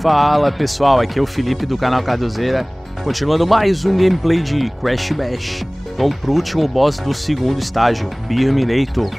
Fala pessoal, aqui é o Felipe do canal Cardozeira, continuando mais um gameplay de Crash Bash. Vamos pro último boss do segundo estágio, Birminator.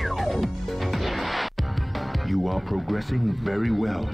You are progressing very well.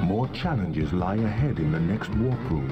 More challenges lie ahead in the next warp room.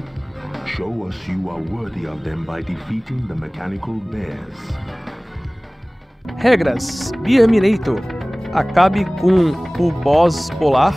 Show us you are worthy of them by defeating the mechanical bears. Regras: Birminator. Acabe com o boss polar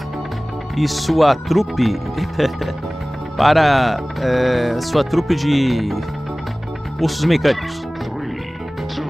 e sua trupe para é, sua trupe de ursos mecânicos.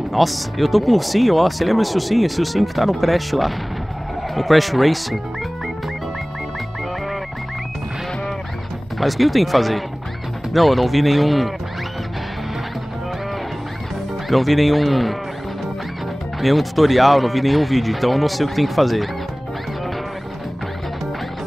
Nossa, eu tô com o ursinho, ó. Você lembra esse ursinho? Esse ursinho que tá no Crash lá. No Crash Racing. Mas o que eu tenho que fazer? Não, eu não vi nenhum. Não vi nenhum. Nenhum tutorial, não vi nenhum vídeo, então eu não sei o que tem que fazer.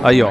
Aí, ó.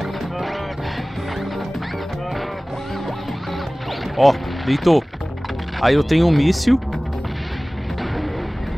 Ó, deitou. Aí eu tenho um míssil.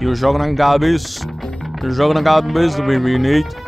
E eu jogo na cabeça. Eu jogo na cabeça do Terminator.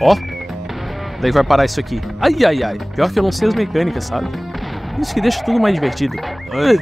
Ó. Daí vai parar isso aqui. Ai, ai, ai. Pior que eu não sei as mecânicas, sabe? Isso que deixa tudo mais divertido. Ai.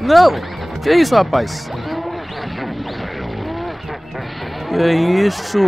Não! Que isso, rapaz? Que isso?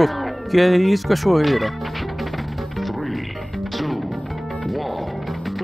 Que isso, cachorreira?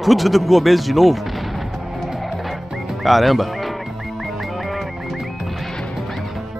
Tudo do começo de novo? Caramba.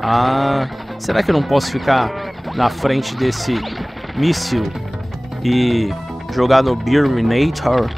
Ah, será que eu não posso ficar na frente desse míssil e jogar no Beerminator?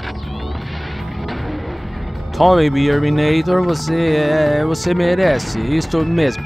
Tome, Beerminator, você é, você merece, isso mesmo.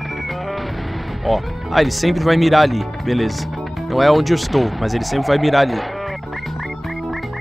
Ó, ah, ele sempre vai mirar ali, beleza. Não é onde eu estou, mas ele sempre vai mirar ali.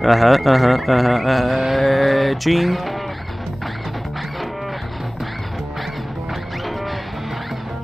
Aham, aham, aham, aham, Jim.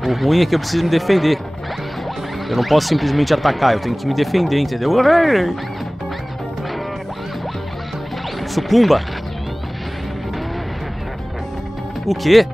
O ruim é que eu preciso me defender. Eu não posso simplesmente atacar, eu tenho que me defender, entendeu? Sucumba! O quê?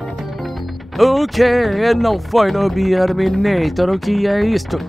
O quê? Não foi no Beerminator? O que é isto?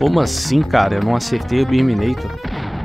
Como assim, cara? Eu não acertei o Beerminator.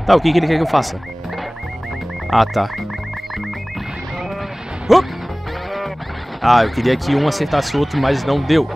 Tá, o que, que ele quer que eu faça? Ah, tá. Uh! Ah, eu queria que um acertasse o outro, mas não deu.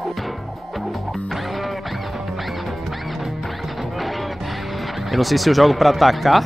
Eu não sei se eu jogo pra atacar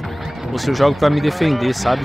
ou se eu jogo pra me defender, sabe?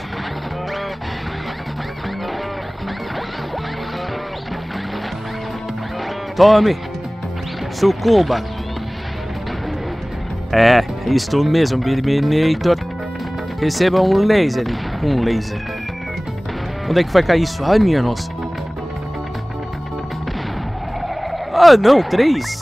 Tome! Sucumba! É, isto mesmo, Terminator. Receba um laser. Um laser. Onde é que vai cair isso? Ai, minha nossa. Ah, não, três?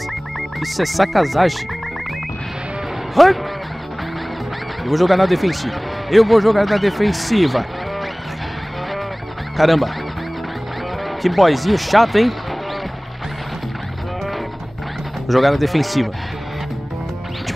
Isso é sacasagem. Eu vou jogar na defensiva. Eu vou jogar na defensiva. Caramba. Que boyzinho chato, hein? Vou jogar na defensiva.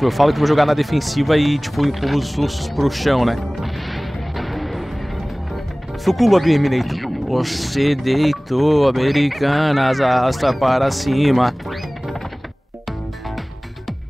Tipo, eu falo que vou jogar na defensiva e, tipo, empurro os ursos pro chão, né? Sucumba, Terminator. Você deitou, americanas, arrasta para cima.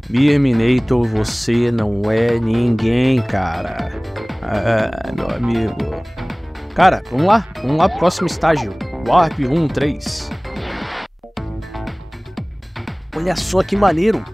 Terminator, você não é ninguém, cara. Ah, meu amigo. Cara, vamos lá. Vamos lá pro próximo estágio. Warp 1, 3. Olha só que maneiro.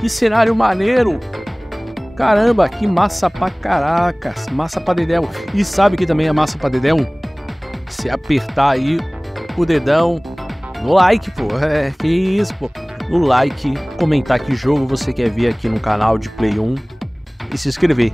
Que cenário maneiro. Caramba, que massa pra caracas. Massa pra dedéu. E sabe que também é massa pra dedéu? Se apertar aí o dedão no like, pô. É, que isso, pô. No like, comentar que jogo você quer ver aqui no canal de Play 1 e se inscrever.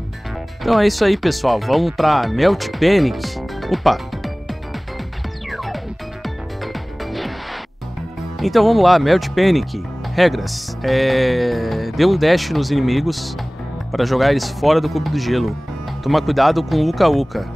Então é isso aí, pessoal. Vamos pra Melt Panic. Opa, Então vamos lá, Melt Panic. Regras. É... Dê um dash nos inimigos para jogar eles fora do cubo do gelo. Toma cuidado com o Uka Uka.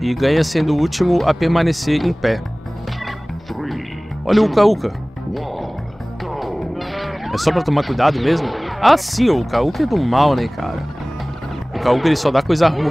E ganha sendo o último a permanecer em pé. Olha o Uka Uka. É só pra tomar cuidado mesmo? Ah sim, o Uka Uka é do mal, né, cara? O Uka Uka ele só dá coisa ruim.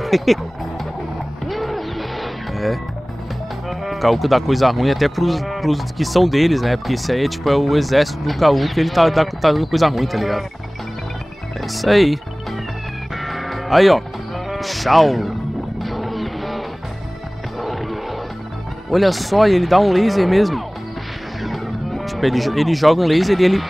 Kauko dá coisa ruim até pros, pros que são deles, né? Porque isso aí é tipo é o exército do Kauko que ele tá, tá, tá dando coisa ruim, tá ligado? É isso aí. Aí, ó. Tchau. Olha só, ele dá um laser mesmo. Tipo, ele, ele joga um laser e ele...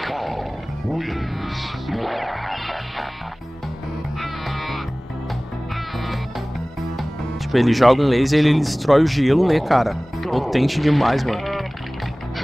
Tipo, ele joga um laser e ele destrói o gelo, né, cara? Potente demais, mano.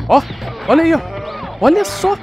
Ó, olha aí, ó. Olha só.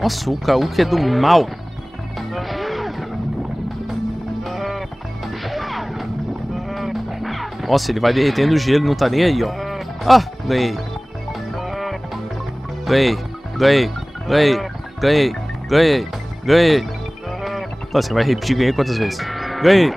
Nossa, o Kauk é do mal. Nossa, ele vai derretendo o gelo, não tá nem aí, ó. Ah, ganhei. Ganhei, ganhei, ganhei, ganhei, ganhei, ganhei. Nossa, você vai repetir ganhei quantas vezes? Ganhei.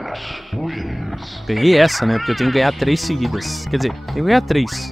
Ganhei essa, né? Porque eu tenho que ganhar três seguidas. Quer dizer, tenho que ganhar três.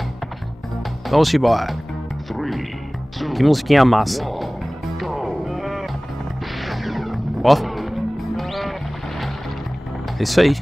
Vamos embora. Que musiquinha massa. Ó. É isso aí.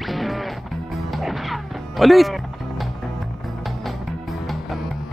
Olha aí.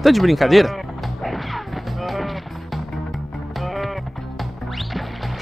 Tá de brincadeira?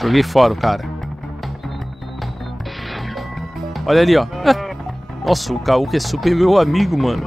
Joguei fora o cara. Olha ali, ó. Nossa, o Kauk é super meu amigo, mano.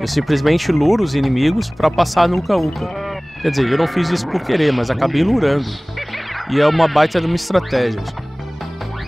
Eu simplesmente luro os inimigos pra passar no Uka Uka. Quer dizer, eu não fiz isso por querer, mas acabei lurando. E é uma baita de uma estratégia.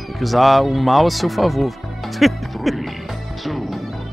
Tem que usar o mal a seu favor.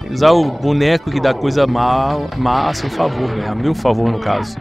usar o boneco que dá coisa má, má a seu favor, né? A meu favor, no caso.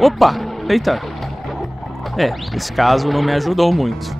Opa! Eita! É, nesse caso não me ajudou muito.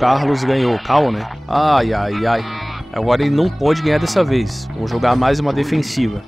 Carlos ganhou. Cal, né? Ai, ai, ai. Agora ele não pode ganhar dessa vez. Vou jogar mais uma defensiva.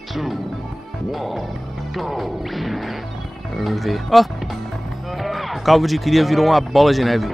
Vamos ver. Ó! Oh! O calvo de cria virou uma bola de neve.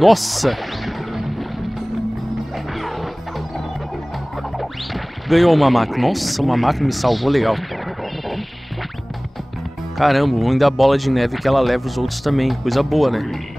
Nossa! Ganhou uma máquina. Nossa, uma máquina me salvou legal. Caramba, ainda a bola de neve que ela leva os outros também. Coisa boa, né?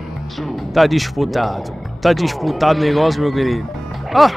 Tá disputado. Tá disputado o negócio, meu querido. Ah!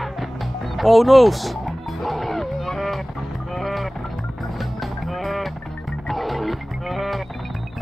Oh, no!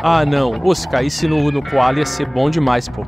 Ah, não. Pô, se caísse no, no ia ser bom demais, pô.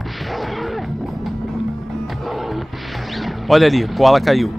Olha ali, o koala caiu.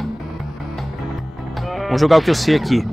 Vamos jogar o que eu sei aqui.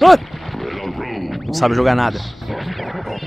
Ah! Não sabe jogar nada.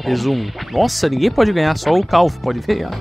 Resumo. Nossa, ninguém pode ganhar, só o Calvo pode ganhar.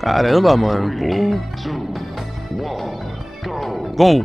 Caramba, mano. Gol!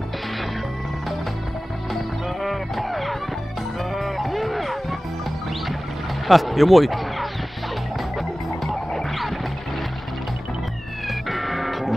Ah, eu morri.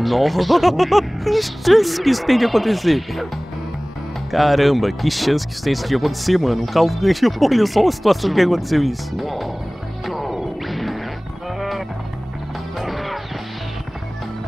Nossa, que chance que isso tem de acontecer. Caramba, que chance que isso tem de acontecer, mano. O Calvo ganhou. Olha só a situação que aconteceu isso.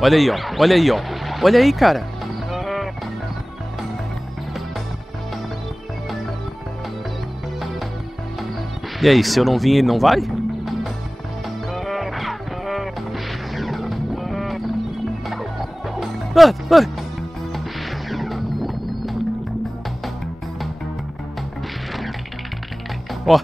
Olha aí, ó. Olha aí, ó. Olha aí, cara. E aí, se eu não vim, ele não vai? Ah, ah. Ó,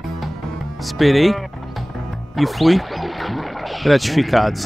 esperei e fui gratificado.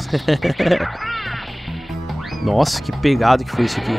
Nossa, que pegado que foi isso aqui.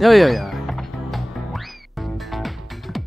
Ai, ai, ai.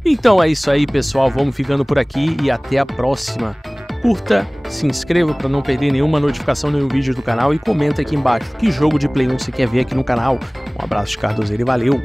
Então é isso aí, pessoal. Vamos ficando por aqui e até a próxima. Curta, se inscreva para não perder nenhuma notificação, nenhum vídeo do canal e comenta aqui embaixo que jogo de Play 1 você quer ver aqui no canal. Um abraço de Cardozeiro e valeu!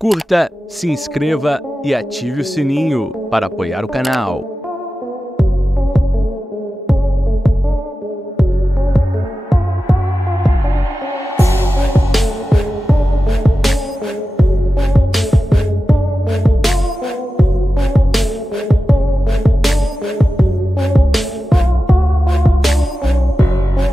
Curta, se inscreva e ative o sininho para apoiar o canal.